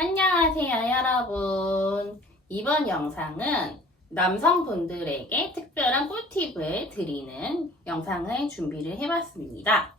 안녕하세요, 여러분. 이번 영상은 남성분들에게 특별한 꿀팁을 드리는 영상을 준비를 해봤습니다.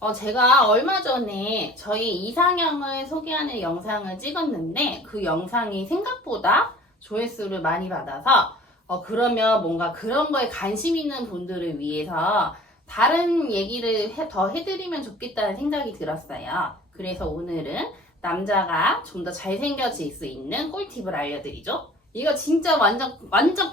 어, 제가 얼마 전에 저희 이상형을 소개하는 영상을 찍었는데 그 영상이 생각보다 조회수를 많이 받아서 어, 그러면 뭔가 그런 거에 관심 있는 분들을 위해서 다른 얘기를 해- 더 해드리면 좋겠다는 생각이 들었어요. 그래서 오늘은 남자가 좀 더 잘생겨질 수 있는 꿀팁을 알려드리죠. 이거 진짜 완전, 완전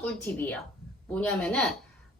꿀팁이에요. 뭐냐면은,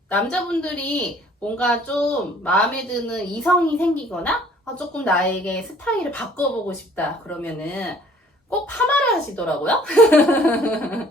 남자분들이 뭔가 좀 마음에 드는 이성이 생기거나, 아, 조금 나에게 스타일을 바꿔보고 싶다. 그러면은 꼭 파마를 하시더라고요.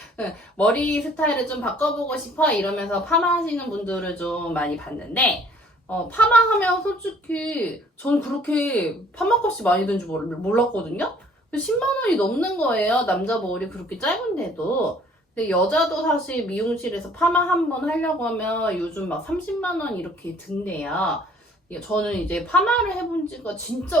머리 스타일을 좀 바꿔보고 싶어. 이러면서 파마하시는 분들을 좀 많이 봤는데, 어, 파마하면 솔직히 전 그렇게 파마값이 많이 든줄 몰랐거든요? 10만 원이 넘는 거예요. 남자 머리 그렇게 짧은데도. 근데 여자도 사실 미용실에서 파마 한 번 하려고 하면 요즘 막 30만 원 이렇게 든대요. 예, 저는 이제 파마를 해본 지가 진짜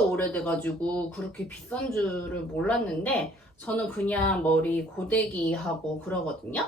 오래돼가지고 그렇게 비싼 줄을 몰랐는데 저는 그냥 머리 고데기 하고 그러거든요.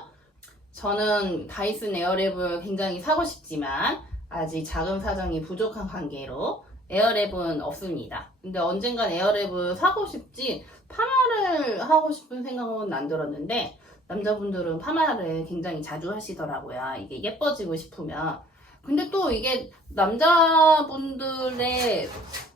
저는 다이슨 에어랩을 굉장히 사고 싶지만 아직 자금 사정이 부족한 관계로 에어랩은 없습니다. 근데 언젠간 에어랩을 사고 싶지 파마를 하고 싶은 생각은 안 들었는데 남자분들은 파마를 굉장히 자주 하시더라고요. 이게 예뻐지고 싶으면. 근데 또 이게 남자분들의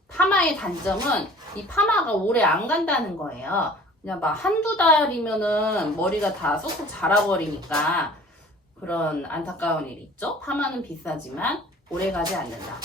파마의 단점은 이 파마가 오래 안 간다는 거예요. 그냥 막 한두 달이면은 머리가 다 쏙쏙 자라버리니까 그런 안타까운 일 있죠? 파마는 비싸지만 오래 가지 않는다.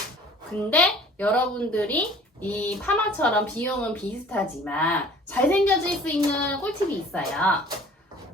근데 여러분들이 이 파마처럼 비용은 비슷하지만 잘생겨질 수 있는 꿀팁이 있어요.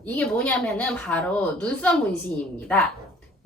이게 뭐냐면은 바로 눈썹 문신입니다.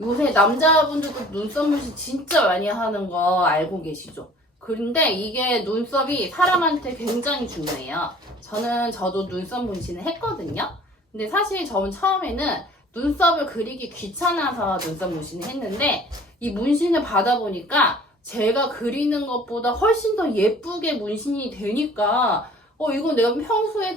요새 남자분들도 눈썹 문신 진짜 많이 하는 거 알고 계시죠? 근데 이게 눈썹이 사람한테 굉장히 중요해요. 저는 저도 눈썹 문신을 했거든요. 근데 사실 저는 처음에는 눈썹을 그리기 귀찮아서 눈썹 문신을 했는데 이 문신을 받아보니까 제가 그리는 것보다 훨씬 더 예쁘게 문신이 되니까 어 이거 내가 평소에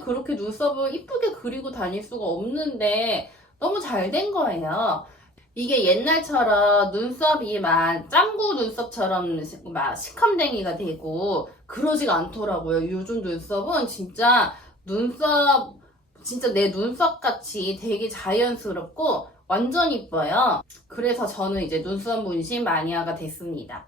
그렇게 눈썹을 이쁘게 그리고 다닐 수가 없는데 너무 잘 된 거예요. 이게 옛날처럼 눈썹이 막 짱구 눈썹처럼 막 시커멓댕이가 되고 그러지가 않더라고요. 요즘 눈썹은 진짜 눈썹 진짜 내 눈썹 같이 되게 자연스럽고 완전 이뻐요. 그래서 저는 이제 눈썹 문신 마니아가 됐습니다.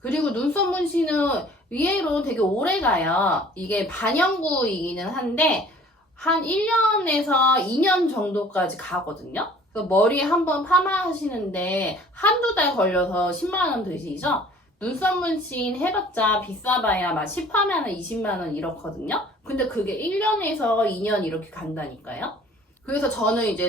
그리고 눈썹 문신은 위에로 되게 오래 가요. 이게 반영구이기는 한데 한 1년에서 2년 정도까지 가거든요. 그래서 머리 한번 파마하시는데 한두 달 걸려서 10만원 드시죠? 눈썹 문신 해봤자 비싸봐야 막 10하면 20만원 이렇거든요? 근데 그게 1년에서 2년 이렇게 간다니까요? 그래서 저는 이제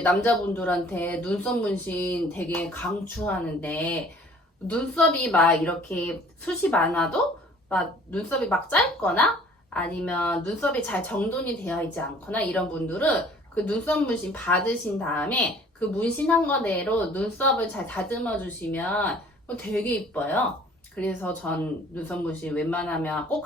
남자분들한테 눈썹 문신 되게 강추하는데 눈썹이 막 이렇게 숱이 많아도 막 눈썹이 막 짧거나 아니면 눈썹이 잘 정돈이 되어 있지 않거나 이런 분들은 그 눈썹 문신 받으신 다음에 그 문신한 거대로 눈썹을 잘 다듬어 주시면 되게 이뻐요. 그래서 전 눈썹 문신 웬만하면 꼭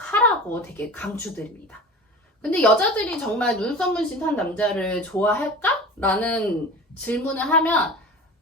하라고 되게 강추드립니다. 근데 여자들이 정말 눈썹 문신 한 남자를 좋아할까? 라는 질문을 하면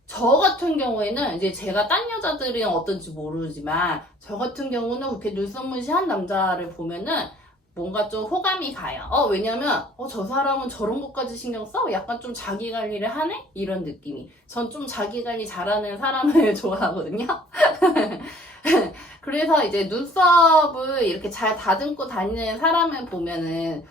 저 같은 경우에는 이제 제가 딴 여자들은 어떤지 모르지만 저 같은 경우는 그렇게 눈썹 문신 한 남자를 보면은 뭔가 좀 호감이 가요. 어, 왜냐면, 어, 저 사람은 저런 것까지 신경 써? 약간 좀 자기 관리를 하네? 이런 느낌이. 전 좀 자기 관리 잘하는 사람을 좋아하거든요. 그래서 이제 눈썹을 이렇게 잘 다듬고 다니는 사람을 보면은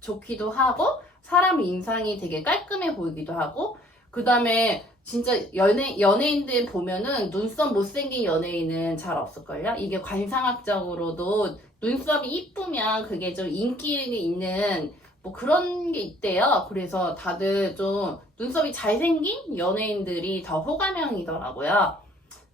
좋기도 하고, 사람 인상이 되게 깔끔해 보이기도 하고, 그 다음에 진짜 연예, 연예인들 보면은 눈썹 못생긴 연예인은 잘 없을걸요? 이게 관상학적으로도 눈썹이 이쁘면 그게 좀 인기 있는 뭐 그런 게 있대요. 그래서 다들 좀 눈썹이 잘생긴 연예인들이 더 호감형이더라고요.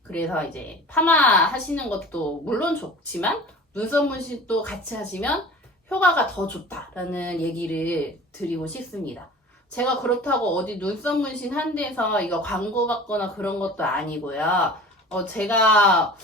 그래서 이제 파마 하시는 것도 물론 좋지만 눈썹 문신도 같이 하시면 효과가 더 좋다라는 얘기를 드리고 싶습니다. 제가 그렇다고 어디 눈썹 문신 한 데서 이거 광고 받거나 그런 것도 아니고요. 어, 제가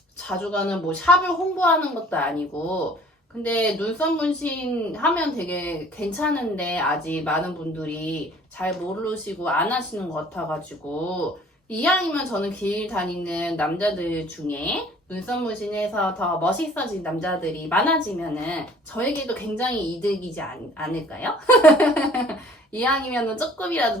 자주 가는 뭐 샵을 홍보하는 것도 아니고 근데 눈썹 문신 하면 되게 괜찮은데 아직 많은 분들이 잘 모르시고 안 하시는 것 같아가지고 이왕이면 저는 길 다니는 남자들 중에 눈썹 문신해서 더 멋있어진 남자들이 많아지면은 저에게도 굉장히 이득이지 않, 않을까요? 이왕이면 조금이라도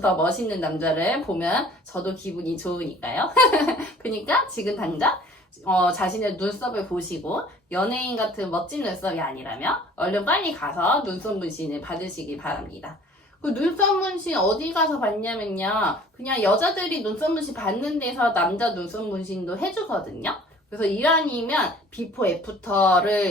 더 멋있는 남자를 보면 저도 기분이 좋으니까요. 그러니까 지금 당장 어, 자신의 눈썹을 보시고 연예인 같은 멋진 눈썹이 아니라면 얼른 빨리 가서 눈썹 문신을 받으시기 바랍니다. 그 눈썹 문신 어디 가서 받냐면요. 그냥 여자들이 눈썹 문신 받는 데서 남자 눈썹 문신도 해주거든요. 그래서 이왕이면 비포 애프터를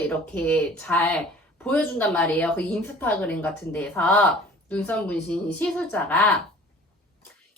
이렇게 잘 보여준단 말이에요. 그 인스타그램 같은 데서 눈썹 문신 시술자가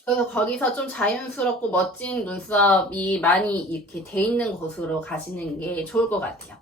그래서 거기서 좀 자연스럽고 멋진 눈썹이 많이 이렇게 돼 있는 곳으로 가시는 게 좋을 것 같아요.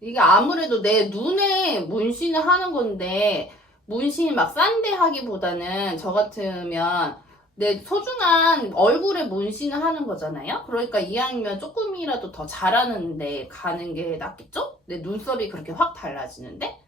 이게 아무래도 내 눈에 문신을 하는 건데 문신이 막 싼 데 하기보다는 저 같으면 내 소중한 얼굴에 문신을 하는 거잖아요. 그러니까 이왕이면 조금이라도 더 잘하는데 가는 게 낫겠죠? 내 눈썹이 그렇게 확 달라지는데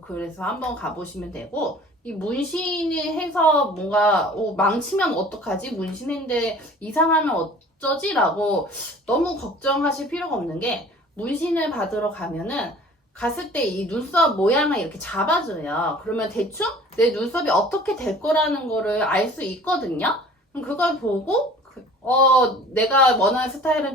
그래서 한번 가보시면 되고 이 문신을 해서 뭔가 어, 망치면 어떡하지? 문신인데 이상하면 어쩌지?라고 너무 걱정하실 필요가 없는 게 문신을 받으러 가면은 갔을 때 이 눈썹 모양을 이렇게 잡아줘요. 그러면 대충 내 눈썹이 어떻게 될 거라는 거를 알 수 있거든요. 그럼 그걸 보고 그- 어 내가 원하는 스타일은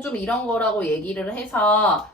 좀 이런 거라고 얘기를 해서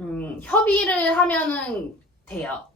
음, 협의를 하면은 돼요.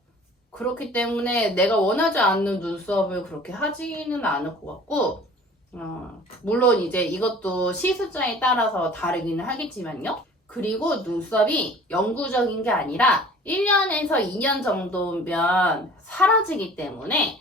그렇기 때문에 내가 원하지 않는 눈썹을 그렇게 하지는 않을 것 같고, 어, 물론 이제 이것도 시술자에 따라서 다르기는 하겠지만요. 그리고 눈썹이 영구적인 게 아니라 1년에서 2년 정도면 사라지기 때문에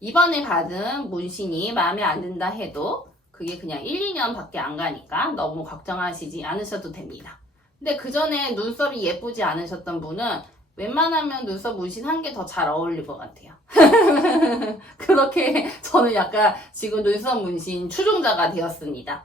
이번에 받은 문신이 마음에 안 든다 해도 그게 그냥 1, 2년 밖에 안 가니까 너무 걱정하시지 않으셔도 됩니다. 근데 그 전에 눈썹이 예쁘지 않으셨던 분은 웬만하면 눈썹 문신 한 개 더 잘 어울릴 것 같아요. 그렇게 저는 약간 지금 눈썹 문신 추종자가 되었습니다.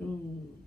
음.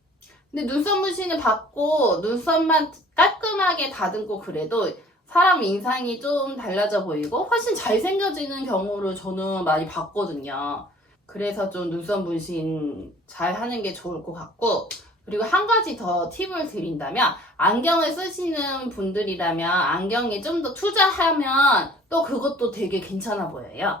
근데 눈썹 문신을 받고 눈썹만 깔끔하게 다듬고 그래도 사람 인상이 좀 달라져 보이고 훨씬 잘생겨지는 경우를 저는 많이 봤거든요. 그래서 좀 눈썹 문신 잘 하는 게 좋을 것 같고 그리고 한 가지 더 팁을 드린다면 안경을 쓰시는 분들이라면 안경에 좀 더 투자하면 또 그것도 되게 괜찮아 보여요.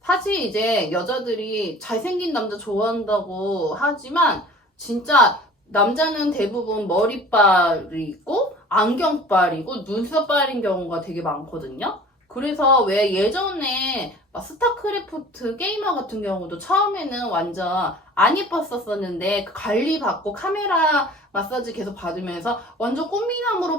사실 이제 여자들이 잘생긴 남자 좋아한다고 하지만 진짜 남자는 대부분 머리빨이 있고 안경빨이고 눈썹빨인 경우가 되게 많거든요. 그래서 왜 예전에 막 스타크래프트 게이머 같은 경우도 처음에는 완전 안 예뻤었었는데 그 관리 받고 카메라 마사지 계속 받으면서 완전 꽃미남으로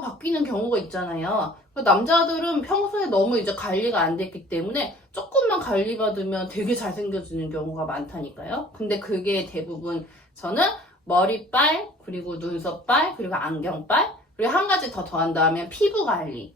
바뀌는 경우가 있잖아요. 그 남자들은 평소에 너무 이제 관리가 안 됐기 때문에 조금만 관리 받으면 되게 잘생겨지는 경우가 많다니까요. 근데 그게 대부분 저는 머리빨, 그리고 눈썹빨, 그리고 안경빨, 그리고 한 가지 더 더한다면 피부 관리.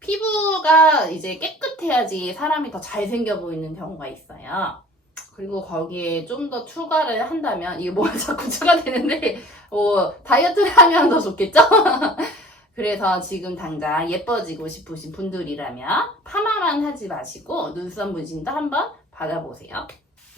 피부가 이제 깨끗해야지 사람이 더 잘생겨 보이는 경우가 있어요. 그리고 거기에 좀 더 추가를 한다면, 이게 뭐가 자꾸 추가되는데, 뭐, 다이어트를 하면 더 좋겠죠? 그래서 지금 당장 예뻐지고 싶으신 분들이라면, 파마만 하지 마시고, 눈썹 문신도 한번 받아보세요.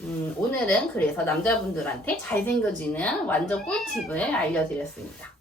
음, 오늘은 그래서 남자분들한테 잘생겨지는 완전 꿀팁을 알려드렸습니다.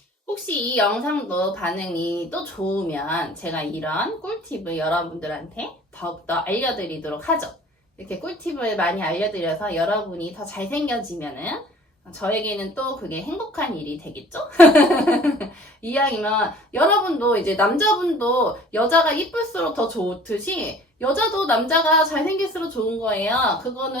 혹시 이 영상도 반응이 또 좋으면 제가 이런 꿀팁을 여러분들한테 더욱더 알려드리도록 하죠. 이렇게 꿀팁을 많이 알려드려서 여러분이 더 잘생겨지면은 저에게는 또 그게 행복한 일이 되겠죠? 이왕이면 여러분도 이제 남자분도 여자가 이쁠수록 더 좋듯이 여자도 남자가 잘생길수록 좋은 거예요. 그거는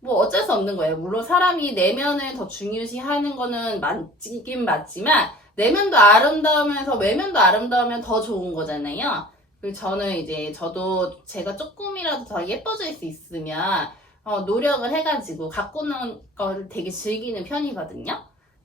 뭐 어쩔 수 없는 거예요. 물론 사람이 내면을 더 중요시하는 거는 맞긴 맞지만 내면도 아름다우면서 외면도 아름다우면 더 좋은 거잖아요. 그리고 저는 이제 저도 제가 조금이라도 더 예뻐질 수 있으면 어, 노력을 해가지고 갖고 노는 걸 되게 즐기는 편이거든요.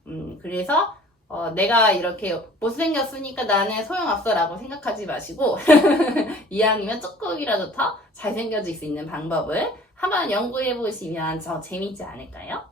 음, 그래서 어, 내가 이렇게 못생겼으니까 나는 소용없어 라고 생각하지 마시고 이왕이면 조금이라도 더 잘생겨질 수 있는 방법을 한번 연구해 보시면 더 재밌지 않을까요?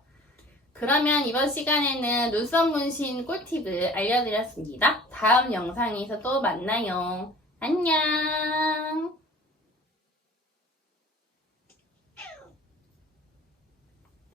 그러면 이번 시간에는 눈썹 문신 꿀팁을 알려드렸습니다. 다음 영상에서 또 만나요. 안녕!